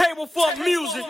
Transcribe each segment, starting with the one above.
Table for music.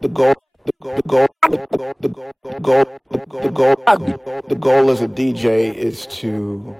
The goal, the goal, the goal, the goal, the goal, the goal, the goal, the goal as a DJ is to.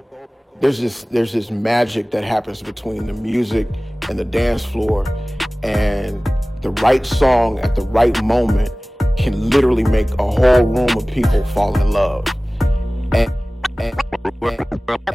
There's this, there's this magic that happens between the music and the dance floor, and the right song at the right moment can literally make a whole room of people fall in love.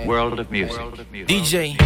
World of music. DJ,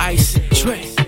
Ice Trey.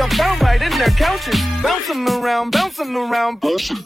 I found right in their couches. Bouncing around, bouncing around, bouncing.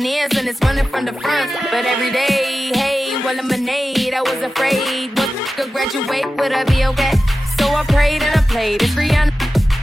Running and it's running from the front. But every day, hey, well, lemonade, I was afraid. What could graduate, would I be okay? So I prayed and I played. It's Rihanna.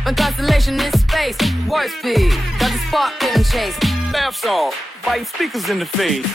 My constellation in space. Warp speed, got the spark couldn't chase. Laugh song, fight speakers in the face.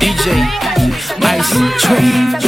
DJ, Ice Trey.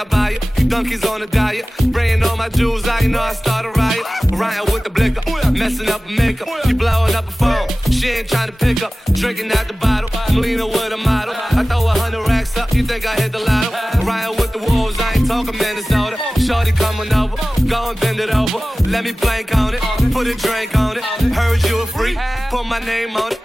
Like it, then I buy it. You donkeys on a diet. Spraying all my jewels, I know I start a riot. Riding with the blicker, oh, messing up her makeup. Oh, you blowing up a phone, she ain't trying to pick up. Drinking out the bottle, I'm leaning with a model. I throw a hundred racks up, you think I hit the lotto? Riding with the wolves, I ain't talking Minnesota. Shorty coming over, go and bend it over. Let me plank on it, put a drink on it. Heard you a freak, put my name on it.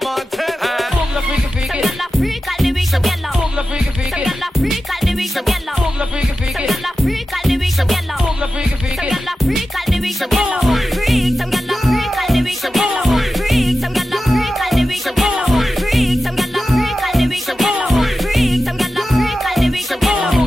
Montana.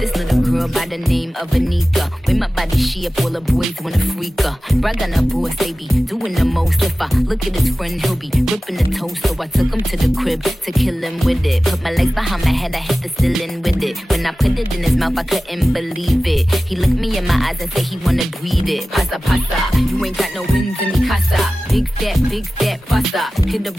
This little girl by the name of Anika. With my body shape, all the boys wanna freak her. On her boys, they be doing the most. If I look at his friend, he'll be ripping the toast. So I took him to the crib to kill him with it. Put my legs behind my head, I hit the ceiling with it. When I put it in his mouth, I couldn't believe it. He looked me in my eyes and said he wanna breathe it. Pasta, pasta, you ain't got no wins in me casa. Big step, big step, pasta. Hit up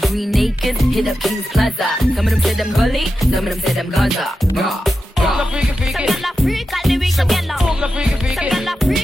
Green Acres, hit up King's Plaza. Some of them said I'm gully, some of them said I'm Gaza. Rah, rah. Some gyal a freak, a lyrics.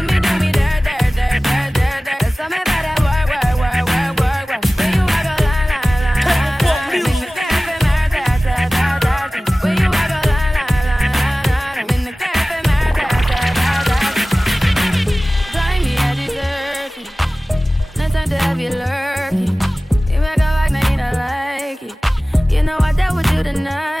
know I dealt with you tonight.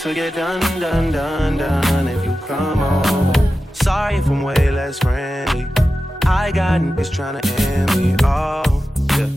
to get done, done, done, done if you come over. Sorry if I'm way less friendly. I got niggas trying to end me off. Yeah.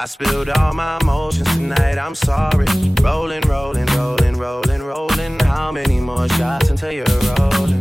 I spilled all my emotions tonight, I'm sorry. Rolling, rolling, rolling, rolling, rolling. How many more shots until you're rolling?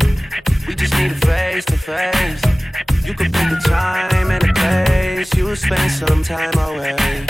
We just need a face to face. You could pick the time and the place. You spend some time away.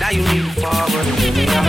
Now you need forward. Give me You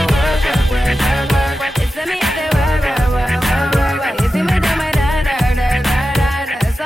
me. So.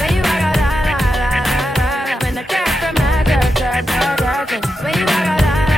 When you walk out. When the. When you walk.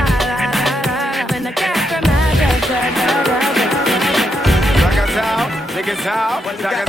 When the niggas out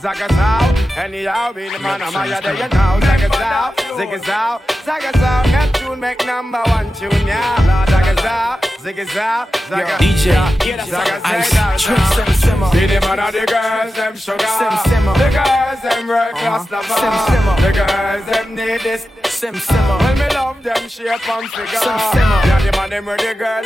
zag it out, anyhow. Be the man, I'm higher than you now. Zag it out, zig it out, zag it out. Neptune make number one tune, yeah. Zag it out, zig it out, zag it DJ, zag it Ice, Trip, Sim, Simmer. See the man of the girls, them sugar. Sim, simmer. The girls, them world class Uh-huh. lover. Sim, simmer. The girls, them need this. Sim, Simmer. When me love them shape and figure. Sim, simmer. Yeah, the man them where the girl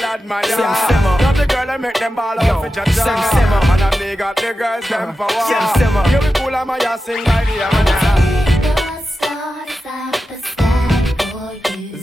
admire. Sim, simmer. Love the girl that make them ball Yo, out for cha cha. sim, simmer. And I me got the girls them power. Sim, simmer. You be cool, I'm a ya sing by the Yamana.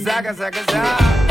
Zaga, zaga, zaga.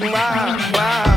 Wow, wow.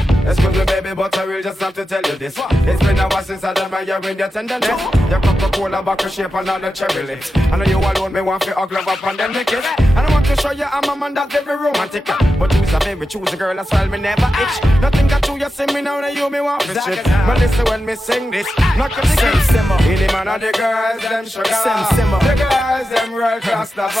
Me, but I will just have to tell you this. It's been a while since I done my year in your tenderness. Your Coca-Cola bottle shape and all the cherry lips. I know you alone, me want to hug love up and then make it. And I want to show you I'm a man that's very romantic. But you's a baby, choose a girl as well, me never itch. Nothing got to you, see me now, that you me want to strip. But listen when me sing this, not cause Sim, simmer. In the man of the girls, them sugar. The girls, them world class lover.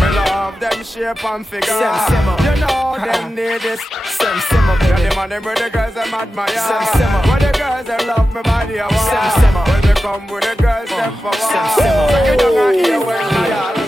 Me love them shape and figure. You know them need this. Sim, Simmer, Yeah, baby. the man them the girls them admire. Sim, simmer. When the girls them love me body a war. Sim, simmer. When they come with the girls them power. Sim, simmer. So you don't hear when me all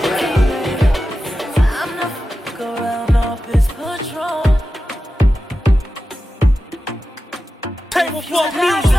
Table for music.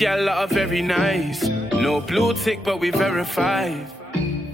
That are very nice. No blue tick, but we verified.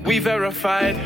We verified.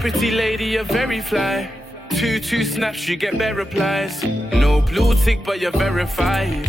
Pretty lady, you're very fly. Two, two snaps, you get better replies. No blue tick, but you're verified.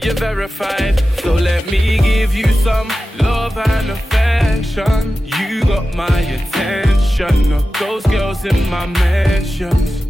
You're verified. So let me give you some love and affection. You got my attention. Not those girls in my mansions.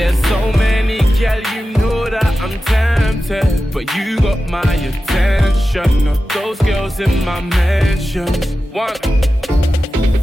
There's so many gal, you know that I'm tempted. But you got my attention. Not those girls in my mansion. One.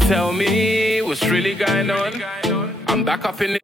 Tell me what's really going on? I'm back up in the.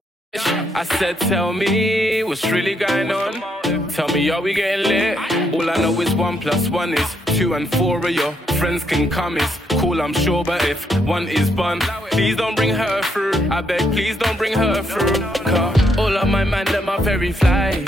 I said, tell me what's really going on. Tell me, are we getting lit? All I know is one plus one is two, and four of your friends can come. It's cool, I'm sure, but if one is bun, please don't bring her through. I beg, please don't bring her through. Cause all of my man, them are very fly.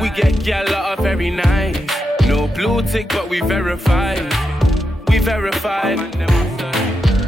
We get gal that are very nice. No blue tick, but we verified. We verified.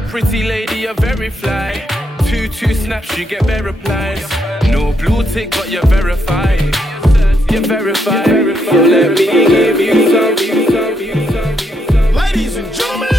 Pretty lady, you're very fly. Two, two snaps, you get better replies. No blue tick, but you're verified. You're verified. So let me give you some. Ladies and gentlemen,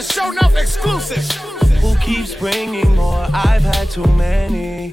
Show enough exclusive. Who keeps bringing more? I've had too many.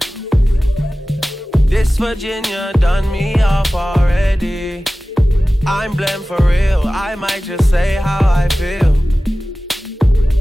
This Virginia done me off already. I'm blamed for real. I might just say how I feel.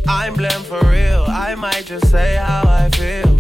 I'm blamed for real. I might just say how I feel.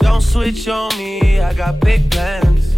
Don't switch on me. I got big plans.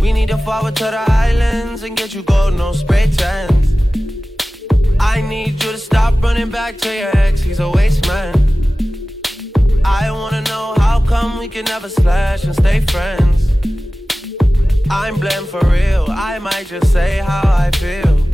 We need to forward to the islands and get you gold, no spray tans. I need you to stop running back to your ex. He's a waste man. I wanna know how come we can never slash and stay friends. I'm blamed for real. I might just say how I feel.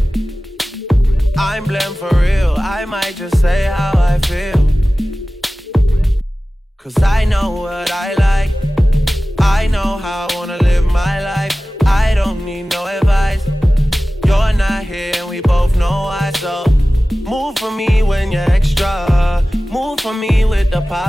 I'm blamed for real. I might just say how I feel. Cause I know what I like. I know how I wanna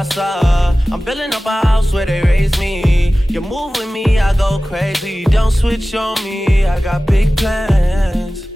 I'm building up a house where they raise me. You move with me, I go crazy. Don't switch on me, I got big plans.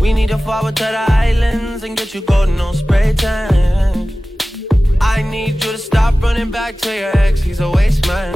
We need to forward to the islands and get you golden on spray tan. I need you to stop running back to your ex, he's a waste man.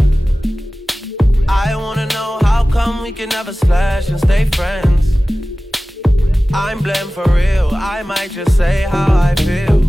I wanna know how come we can never slash and stay friends. I'm blamed for real, I might just say how I feel.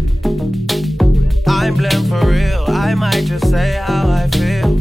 I'm blamed for real, I might just say how I feel.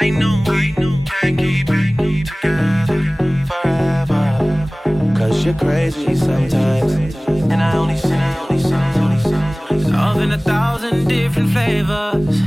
I know we can't keep it together forever. Cause you're crazy sometimes. And I I only sin, I only sin, I only sin. Love in a thousand different flavors.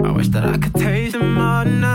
I wish that I could taste them all night.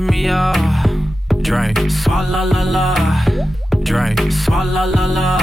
Shimmy, yeah, shimmy. Drink, swalla la la. Drink, swalla la la.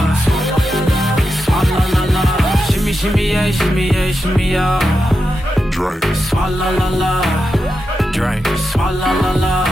Swalla la la. Shimmy, shimmy, yeah, shimmy, yeah, shimmy, yeah. Drink, swalla la la. Drink, swalla la la.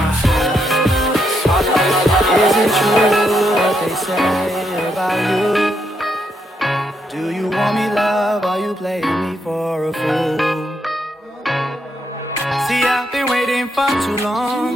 Swalla la la. Is it true what they say about you? Do you want me love? Are you playing me for a fool? See, I've been waiting for too long.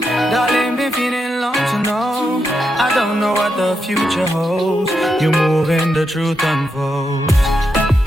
The future holds. You're moving, the truth unfolds.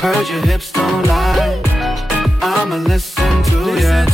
Heard your hips don't lie. I'ma listen to ya.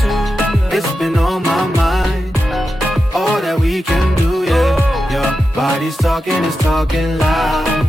It's been on my mind. All that we can do, yeah. Oh. Your body's talking, it's talking loud.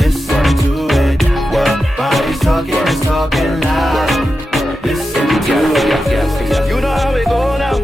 Listen to it. Your body's talking, it's talking loud. Listen to it. You know how we go now.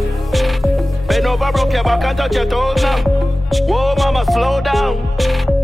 Bend over, broke your back and touch your toes now. Whoa, mama, slow down.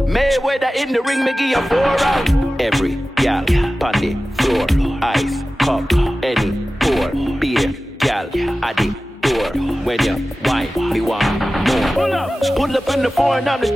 Mayweather in the ring, me give you four round. Every gal, on the floor, ice, cup, any pour, beer, gal, at the door. When you wine, me want more. Pull up, pull up in the foreign on the.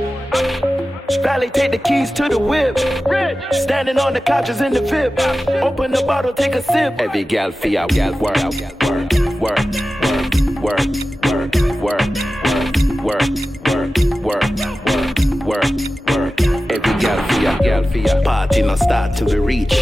Valley, take the keys to the whip. Standing on the couches in the VIP. Open the bottle, take a sip. Every gal feel gal work, work, work, work, work, work, work, work, Feel gal feel party no start till we reach.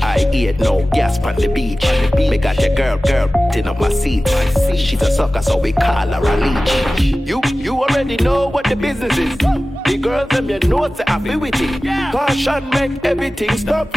I eat no gas on the beach. Me got your girl, girl, in up my seat. She's a sucker, so we call her a leech. You, you already know what the business is. The girls them you know say happy with it. Caution make everything stop.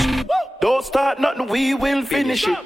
Don't start nothing, we will finish it.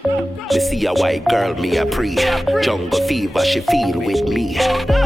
Me see a white girl, me a pre. Jungle fever, she feel with me.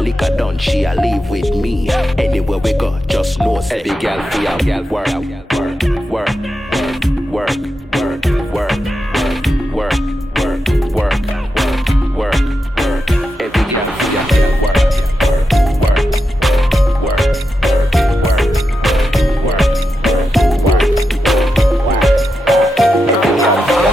Liquor done, she a leave with me. Anywhere we go, just know every girl feel girl work, work, work, work, work,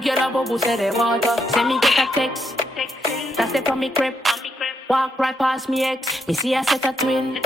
Bobu quiero, bobu se de water. Send me get a text. That's the from me crib. Walk right past me ex. Me see I set a twin.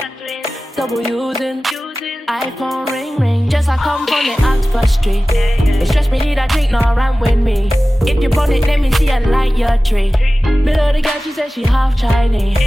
Double using. iPhone ring ring. Just I come from the Oxford Street. It stress me need a drink, no run with me. If you burn it, let me see a light your tree. Below the girl, she said she half Chinese.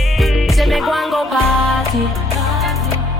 Say me go and go party.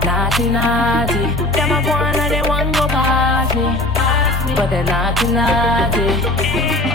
Naughty, naughty. Them a go and they want go past me. But they're not naughty, naughty.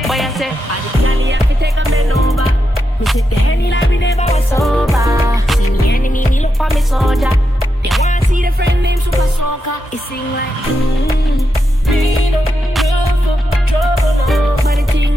Boy, I say, I just can't have to take a bend over. Me sit the henny like we never was sober. See me enemy, me look for me soldier. They wanna see the friend named Super Soaker. It sing like, mmm. Need a trouble, trouble, no. But the thing.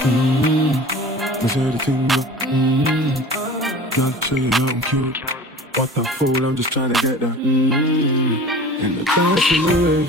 Mm-hmm. Me say the thing go. Mm-hmm. Not say you nothing cute. What the fool, I'm just trying to get that. Mm-hmm. And the dance in the way.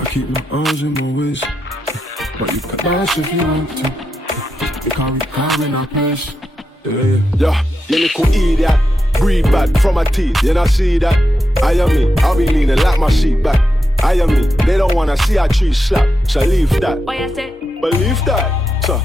I keep my arms in my waist. But you can dance if you want to. You can't recall in our place. Yeah, yeah. Yeah, you little idiot. Breathe bad from my teeth, you not see that? I am me, I'll be leaning like my seat back. I am me, they don't wanna see a tree slap, so leave that. Boy, I say, Believe that, so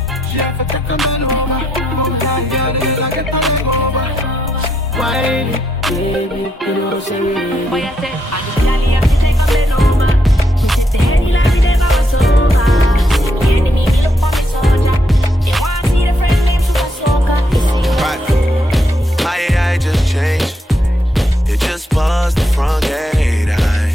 baby, you know what I mean. hacer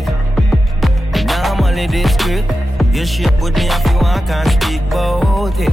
meet and beat. Normally discreet. You shape with me if you want, can't speak about it.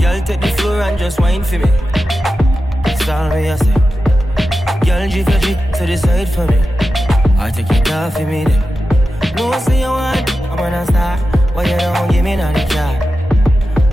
Girl, take the floor and just wine for me. That's me I say. Girl, jiff your jig to the side for me. I take it off for me then. No, say you want, I'm gonna start. Why you don't give me none of the car?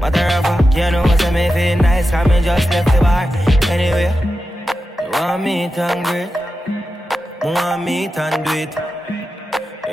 Matter of fact, you know what's me feel nice, cause me just left the bar. Anyway, you want me and great. Me want meet and do it.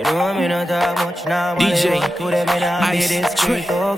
You know me not much now, DJ you want to them in a Ice oh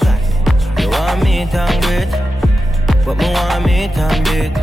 You want meet and great, but me want meet and beat.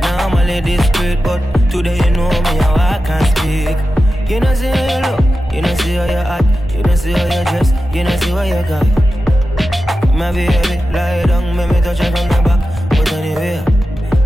Normally discreet, but today you know me how I can speak. You know see how you look, you know see how you act, you know see how you dress, you know see what you got. My baby, lie down, make me touch you from the back. But anyway,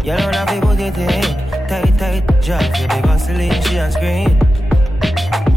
you don't have to put it in. Tight, tight, drop for the Vaseline, she on screen.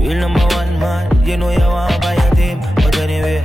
Real number one man, you know you want buy your team. But anyway,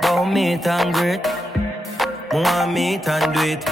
bout meet and great. Me want meet and do it.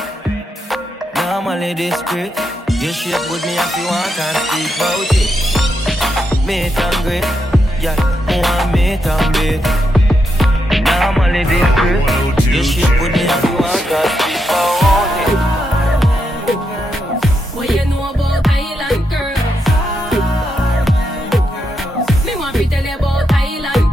Normally discreet. You shape with me if you want and speak about it. Meet and great. Yeah, me want meet and beat. Normally discreet. You shape with me if you want and speak about it.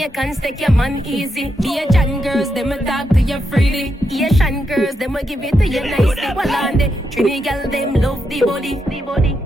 Jamaicans take your man easy. Asian girls them a talk to you freely. Asian girls them a give it to you nicely. Well on Trini gal them love the body.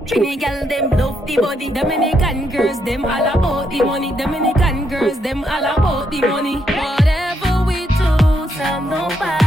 Trini gal them love the body. Dominican girls them all about the money. Dominican girls them all about the money. Whatever we do, tell nobody.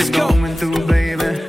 Let's go. going through, baby.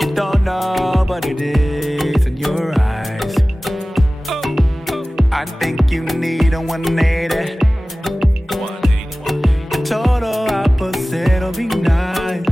You don't know what it is in your eyes. I think you need a 180. Total opposite will be nice.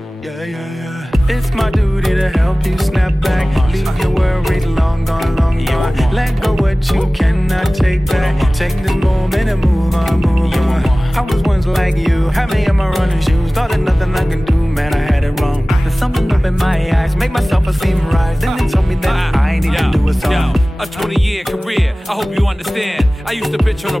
Yeah, yeah, yeah. It's my duty to help you snap back. Leave your worried long gone, long gone. Let go what you cannot take back. Take this moment and move on, move on. I was once like you, had me in my running shoes. Thought that nothing I can do, man, I had it wrong. Ah. There's something up in my eyes, make myself esteem rise. Then they told me that ah. I need to do a song. A 20 year career, I hope you understand. I used to pitch on the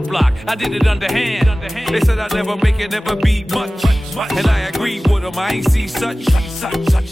block, I did it underhand. They said I'd never make it, never be much. And I agreed with them, I ain't see such.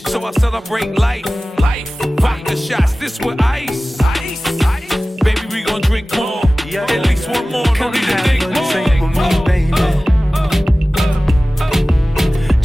So I celebrate life, life. Vodka shots, this with ice. Ice, Baby, we gon' drink more. At least one more, no need to. Think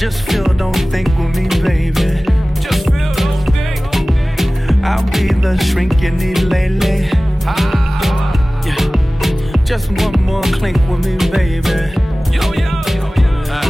Just feel, don't think with me, baby. Just feel, don't think. I'll be the shrink you need lately. Ah. Yeah. Just one more clink with me, baby. Yo, yo, yo, yo. Ah.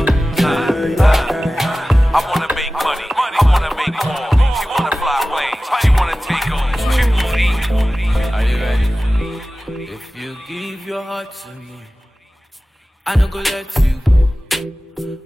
I wanna make money, I wanna make more. She wanna fly planes, she wanna take on triple E. Are you ready? If you give your heart to me, I no go let you go.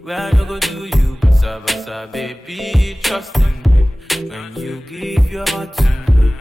Where I no go do you, basa basa, baby, trust in me. When you give your heart to me,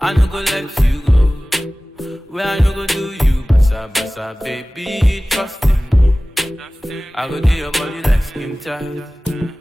I no go let you go. Where I no go do you, basa basa, baby, trust in me. I go do your body like skin tight.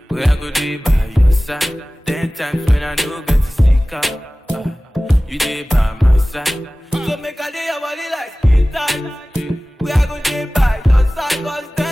Where I go do by your side. Ten times when I no get to stick out. uh, you there by my side. So make I do your body like skin tight. Where I go do by your side. Cause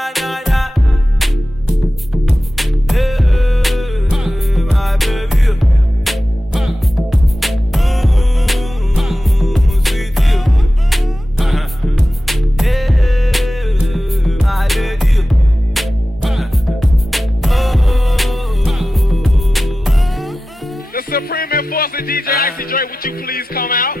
Supreme Enforcer DJ uh, Icy Joy, would you please come out to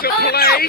play?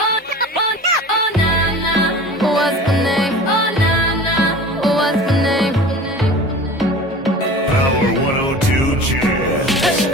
What's my name? Oh, nah, nah. What's my name? Power 102 Jams.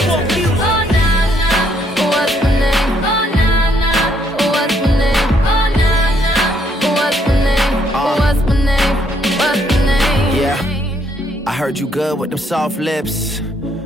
Oh, nah, nah. What's my name? Oh, nah, nah. What's my name? Oh, nah, nah. What's my uh. name? What's my name? What's my name? Yeah. I heard you good with them soft lips.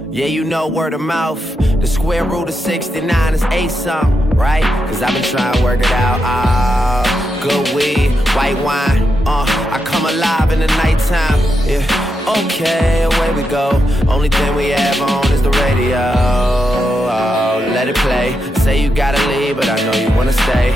Yeah, you know word of mouth. Square root of 69 is eight something, right? Cause I've been trying to work it out. Ah, good weed, white wine. Uh, I come alive in the nighttime. Yeah, okay, away we go. Only thing we have on is the radio. Oh, let it play. Say you gotta leave, but I know you wanna stay.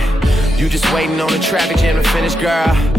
You just waiting on the traffic jam to finish, girl.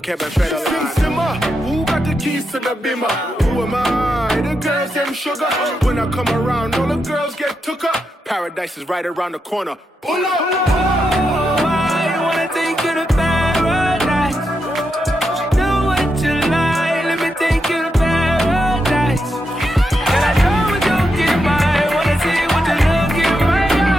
baby daddy, never kept a fed alive. Simmer, who got the keys to the beamer? Who am I? The girls, them sugar. When I come around, all the girls get took up. Paradise is right around the corner. Pull up!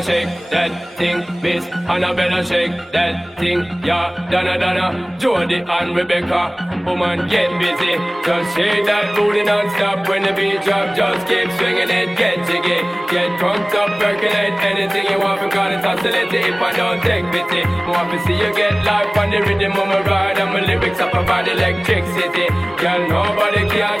Shake that thing, miss. Annabella shake that thing, yeah. Donna, Donna, Jody and Rebecca. Woman, get busy. Just shake that booty non-stop when the beat drop. Just keep swinging it, get jiggy. Get drunk up, percolate anything you want because it's oscillate if I don't take pity. I want to see you get life on the rhythm of my ride and my lyrics up about electricity. Girl, nobody can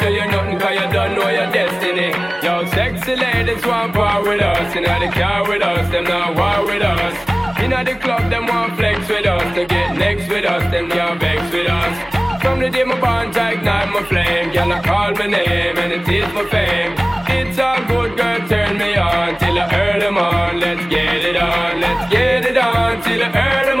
do you nothing cause you don't know your destiny. Yo, sexy ladies want part with us. In the car with us, them not war with us. In the club, them want flex with us. To get next with us, them not vex with us. From the day my bond, I ignite my flame. Girl, I call my name and it is my fame. It's all good, girl, turn me on till I earn them on. Let's get it on, let's get it on till I earn them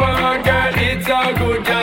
on. Girl, it's all good, just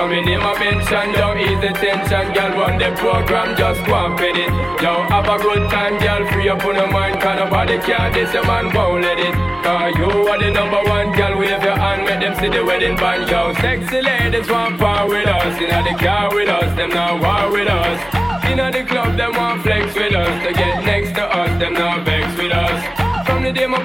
Coming in my mention, don't ease the tension. Girl, run the program, just go and fit it. Yo, have a good time, girl, free up on your mind. Cause nobody care, this your man won't let it. Cause you are the number one, girl, wave your hand, make them see the wedding band. Yo, sexy ladies want part with us. Inna the car with us, them not war with us. Inna the club, them want flex with us. To get next to us, them not vex with us. From the day my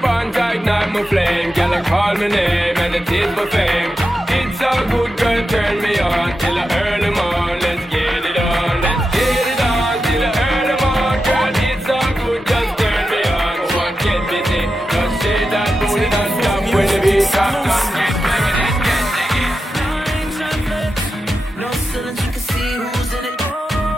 bond, I ignite my flame. I call my name and it is my fame. It's all good, girl, turn me on till earn them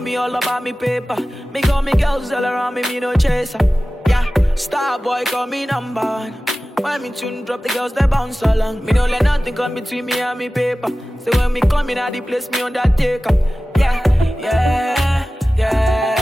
me all about me paper. Me got me girls all around me, me no chaser. Yeah, star boy call me number one. When me tune drop, the girls they bounce along. Me no let nothing come between me and me paper. So when me come in, at the place me on that take up. Yeah, yeah, yeah,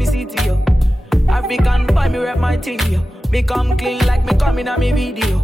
me city, yo. African boy, me rap my thing, yo. Me come clean like me coming on me video.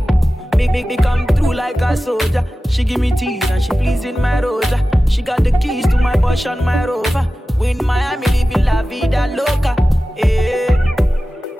Make me, me come through like a soldier. She give me tea and she pleasing my rosa. She got the keys to my Porsche and my Rover. When Miami living la vida loca, yeah.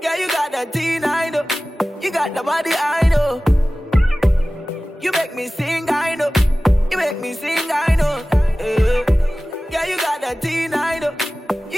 Girl, you got the teen, I know. You got the body, I know. You make me sing, I know. You make me sing, I know.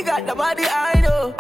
got the body I know.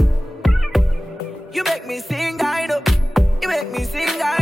You make me sing, I know. You make me sing, I know.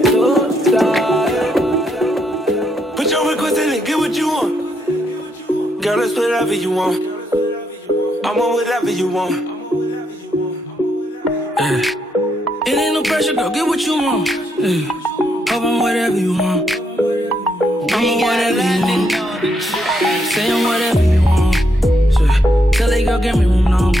Baby girl, give me room number.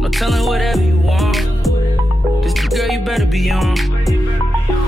No telling whatever you want. This the girl you better be on.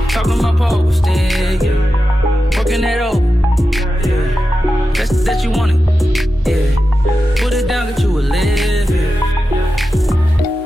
Talking my post, yeah. Working that over. Yeah. That's that you want it. Yeah. Put it down, get you a live,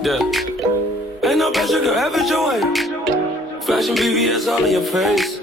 Yeah. Ain't no pressure, girl, have it your way. Flashing BBS all in your face.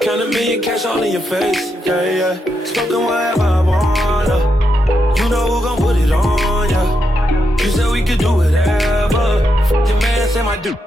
Count a million cash all in your face. Yeah, yeah. Smoking whatever.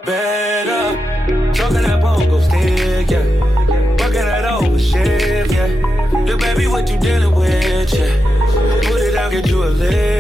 better. Talking that bongo stick, yeah. Working that over shift, yeah. Look, baby, what you dealing with, yeah. Put it out, get you a lift.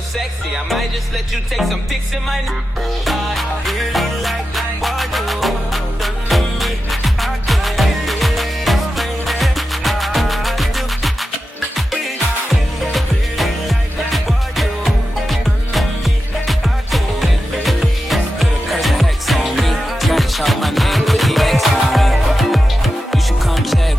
So sexy. I might just let you take some pics in my. I really like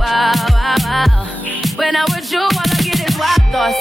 Wow, wow, wow. When I'm with you, all I get is wild thoughts.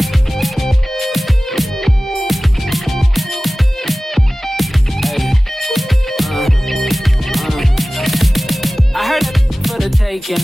Uh, uh. I heard that for the taking.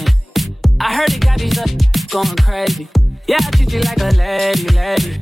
I heard it got these up going crazy. Yeah, I treat you like a lady, lady.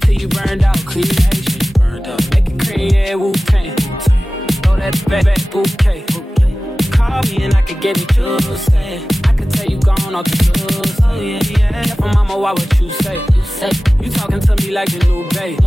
Till you burned out, creation. Burned out. Make it create Wu Tang. Throw that back, back bouquet. Call me and I could get it Tuesday. I could tell you gone off the tools. Oh yeah, yeah. For mama, why would you say? You say you talking to me like the new babe.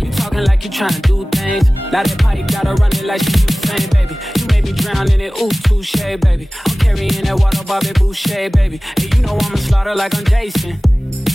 You talking like you trying to do things. Now that pipe gotta run it like she Usain, baby. You made me drown in it, ooh, touche, baby. I'm carrying that water, Bobby Boucher, baby. And you know I'ma slaughter like I'm Jason.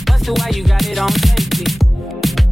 Busted, why you got it on safety?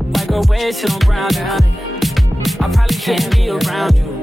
Like a red on brown. I probably shouldn't be around you.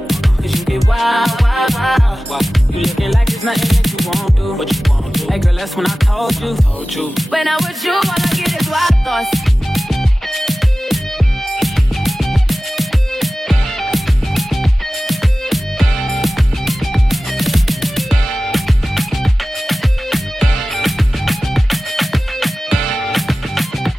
Cause you get wild, wild, wild. wild. You looking like there's nothing that you won't do. What you won't do. Hey girl, that's when I told you. Told you. When I'm with you, all I get is wild thoughts.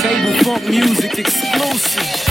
Table funk music exclusive.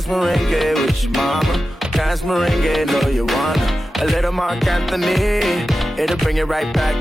Dance merengue with your mama. Dance merengue, know you wanna. A little Marc Anthony, it'll bring it right back.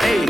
Hey,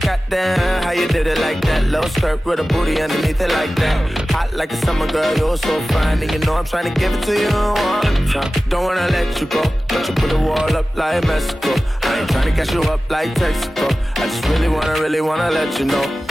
goddamn, how you did it like that? Low skirt with a booty underneath it like that. Hot like a summer girl, you're so fine, and you know I'm trying to give it to you one time. Don't wanna let you go, but you put a wall up like Mexico. I ain't trying to catch you up like Texaco. I just really wanna, really wanna let you know.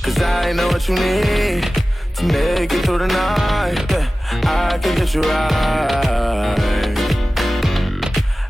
Cause I know what you need make it through the night. Yeah, I can get you right.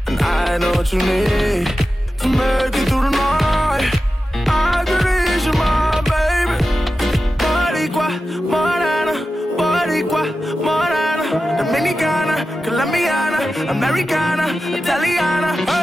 And I know what you need to make it through the night. I could ease your mind, baby. Boricua, morena, Boricua, morena, Dominicana, Colombiana, Americana, Italiana.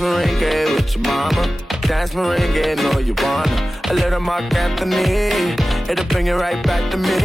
Merengue with your mama. Dance merengue, know you wanna. A little Marc Anthony, it'll bring it right back to me.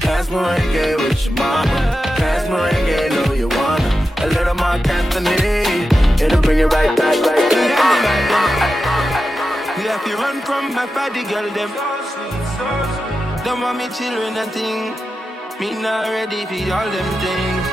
Dance merengue with your mama. Dance merengue, know you wanna. A little Marc Anthony, it'll bring it right back, right back. We have to run from my body girl them. Don't want me children and thing. Me not ready for all them things.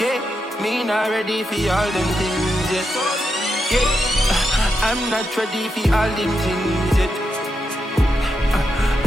Yeah, me not ready for all them things yet. Yeah, I'm not ready for all them things yet.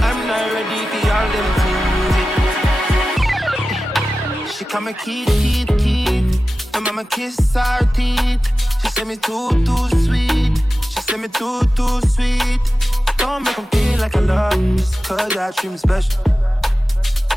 I'm not ready for all them things yet. She call me Keith, Keith, Keith. My mama kiss her teeth. She say me too, too sweet. She say me too, too sweet. Don't make make 'em feel like I love just cause I treat 'em special.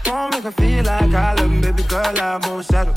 Don't make make 'em feel like I love 'em, baby girl, I won't settle.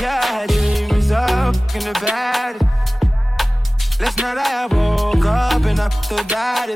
Yeah, dreams up in the bed. Last night I woke up and I felt bad.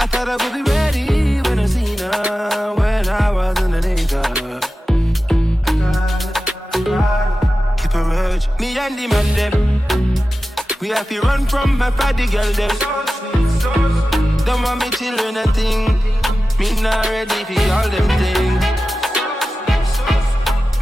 I thought I would be ready when I seen her when I was underneath her. Keep her urge. Me and the man them. We have to run from my party girl them. Don't want me children a thing. Me not ready for all them things.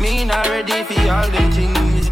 Me not ready for all them things.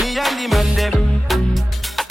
Me and the man them.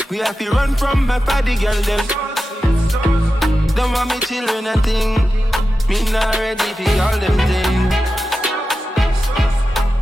We have to run from my party girl them. Don't want me children a thing. Me not ready for all them things.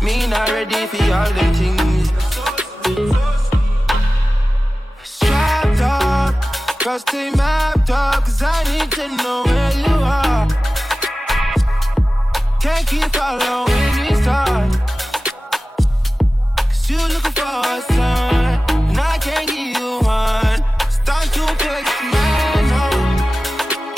Me not ready for all them things. Strapped up, cause they mapped up, cause I need to know where you are. Can't keep following these stars. Cause you looking for a sign,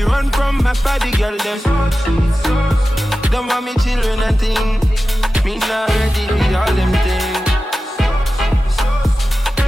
We to run from my body girl them. Don't want me children and thing. Me not ready for all them things.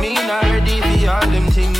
Me not ready for all them things.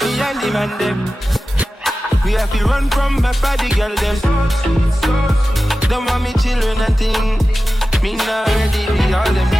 Me and the man them. We have to run from my body girl them. Don't want me children and thing. Me not ready for all them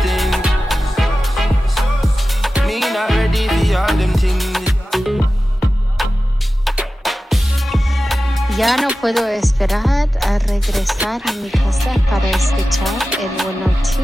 Ya no puedo esperar a regresar a mi casa para escuchar el 102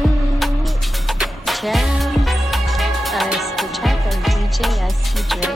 Jams, a escuchar el DJ IC Dre.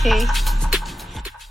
Okay.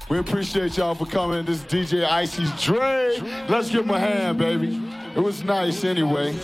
We appreciate y'all for coming. This is DJ Icy's Dre. Let's give him a hand, baby. It was nice anyway.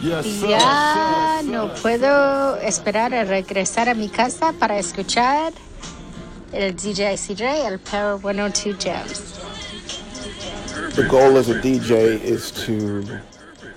Yes, sir. Ya no puedo esperar a regresar a mi casa para escuchar el DJ Dre, el Power 102 Jams. the goal as a DJ is to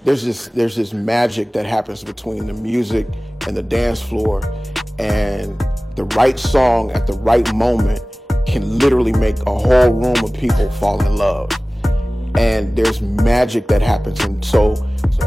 there's this there's this magic that happens between the music and the dance floor and the right song at the right moment can literally make a whole room of people fall in love and there's magic that happens and so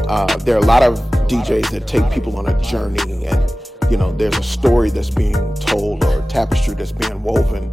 uh, there are a lot of djs that take people on a journey and you know there's a story that's being told or a tapestry that's being woven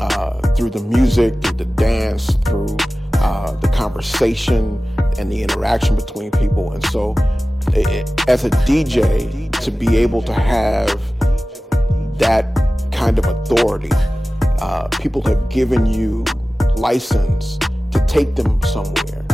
uh, through the music, through the dance, through uh, the conversation and the interaction between people. And so, it, as a DJ, to be able to have that kind of authority, uh, people have given you license to take them somewhere.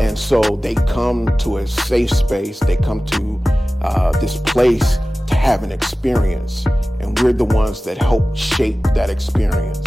And so they come to a safe space, they come to uh, this place to have an experience. And we're the ones that help shape that experience.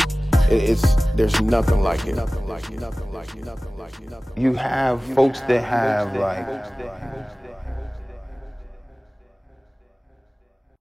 It- It's there's nothing like it. Nothing like it. Nothing like it. Nothing like it. You have folks that have like